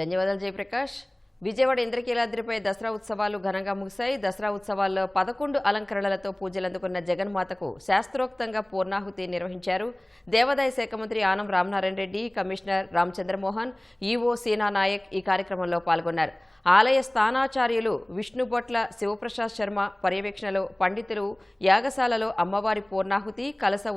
ధన్యవాదాలు జయప్రకాష్. విజయవాడ ఇంద్రకీలాద్రిపై దసరా ఉత్సవాలు ఘనంగా ముగిశాయి. దసరా ఉత్సవాల్లో పదకొండు అలంకరణలతో పూజలందుకున్న జగన్మాతకు శాస్త్రోక్తంగా పూర్ణాహుతి నిర్వహించారు. దేవాదాయ శాఖ మంత్రి ఆనం రామనారాయణ రెడ్డి కమిషనర్ రామచంద్రమోహన్ ఈవో సీనా నాయక్ ఈ కార్యక్రమంలో పాల్గొన్నారు. ఆలయ స్థానాచార్యులు విష్ణుభొట్ల శివప్రసాద్ శర్మ పర్యవేక్షణలో పండితులు యాగశాలలో అమ్మవారి పూర్ణాహుతి కలస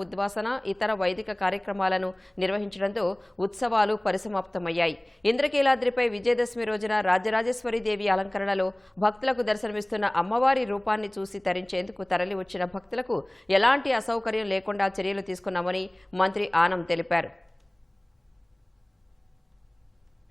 ఉద్వాసన ఇతర వైదిక కార్యక్రమాలను నిర్వహించడంతో ఉత్సవాలు పరిసమాప్తమయ్యాయి. ఇంద్రకీలాద్రిపై విజయదశమి రోజున రాజరాజేశ్వరి దేవి అలంకరణలో భక్తులకు దర్శనమిస్తున్న అమ్మవారి రూపాన్ని చూసి తరించేందుకు తరలి వచ్చిన భక్తులకు ఎలాంటి అసౌకర్యం లేకుండా చర్యలు తీసుకున్నామని మంత్రి ఆనం తెలిపారు.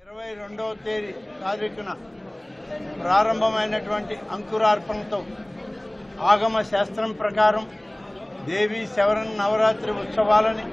ఇరవై రెండవ తేదీ తారీఖున ప్రారంభమైనటువంటి అంకురార్పణతో ఆగమ శాస్త్రం ప్రకారం దేవీ శవరన్ నవరాత్రి ఉత్సవాలని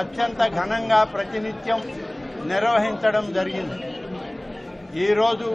అత్యంత ఘనంగా ప్రతినిత్యం నిర్వహించడం జరిగింది. ఈరోజు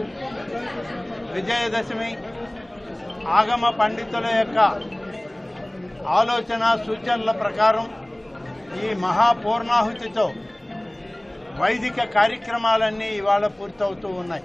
విజయదశమి ఆగమ పండితుల యొక్క ఆలోచన సూచనల ప్రకారం ఈ మహాపూర్ణాహుతితో వైదిక కార్యక్రమాలన్నీ ఇవాళ పూర్తవుతూ ఉన్నాయి.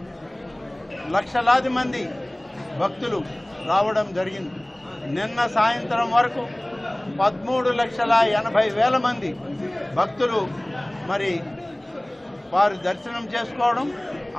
లక్షలాది మంది భక్తులు రావడం జరిగింది. నిన్న సాయంత్రం వరకు పదమూడు లక్షల ఎనభై వేల మంది భక్తులు మరి వారు దర్శనం చేసుకోవడం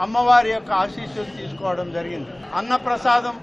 అమ్మవారి యొక్క ఆశీస్సులు తీసుకోవడం జరిగింది. అన్నప్రసాదం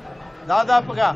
దాదాపుగా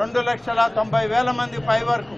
రెండు లక్షల తొంభై వేల మంది పై వరకు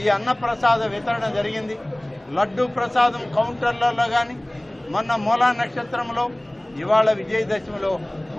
ఈ అన్నప్రసాద వితరణ జరిగింది. లడ్డు ప్రసాదం కౌంటర్లలో కానీ మొన్న మూలా నక్షత్రంలో ఇవాళ విజయదశమిలో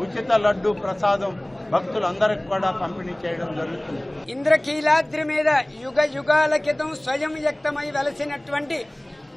ఉచిత లడ్డు ప్రసాదం భక్తులందరికి కూడా పంపిణీ చేయడం జరుగుతుంది. ఇంద్రకీలాద్రి మీద యుగ యుగాల క్రితం స్వయం వ్యక్తమై వెలసినటువంటి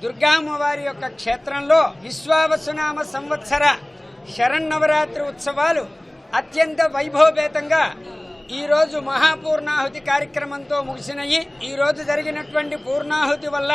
దుర్గామ్మవారి యొక్క క్షేత్రంలో విశ్వావసునామ సంవత్సర శరన్నవరాత్రి ఉత్సవాలు అత్యంత వైభవపేతంగా ఈరోజు మహాపూర్ణాహుతి కార్యక్రమంతో ముగిసినయి. ఈరోజు జరిగినటువంటి పూర్ణాహుతి వల్ల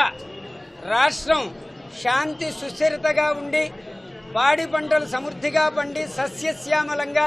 రాష్ట్రం శాంతి సుస్థిరతగా ఉండి పాడి పంటలు సమృద్ధిగా పండి సస్యశ్యామలంగా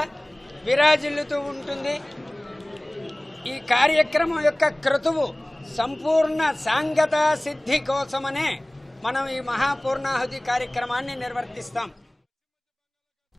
విరాజిల్లుతూ ఉంటుంది. ఈ కార్యక్రమం యొక్క క్రతువు సంపూర్ణ సాంగత సిద్ధి కోసమనే మనం ఈ మహాపూర్ణాహుతి కార్యక్రమాన్ని నిర్వర్తిస్తాం.